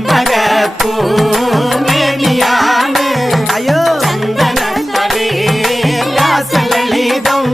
ചെമ്പകപ്പൂമേനിയാണ് അയ്യോ. ചന്ദനത്തളിതം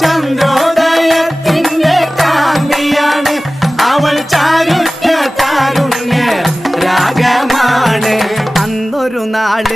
ചന്ദ്രോദയത്തിന്റെ കാന്തിയാണ്. അവൾ ചാരുഷ്യ താരുണ്യ രാഗമാണ്. അന്നൊരു നാൾ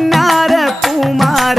പന്നാര പൂമാര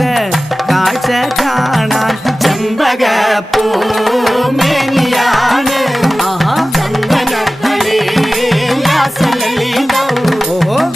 കാഴ്ച കാണാൻ ചെമ്പക പൂമേനിയാണ്.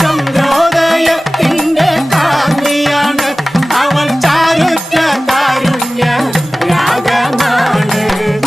ചന്ദ്രോദയത്തിന്റെ കാർണിയാണ്. അവൾ ചാരുറ്റ കാരുണ്യ രാഗമാണ്.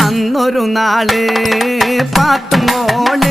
അന്നൊരു നാൾ പാത്തുമോൾ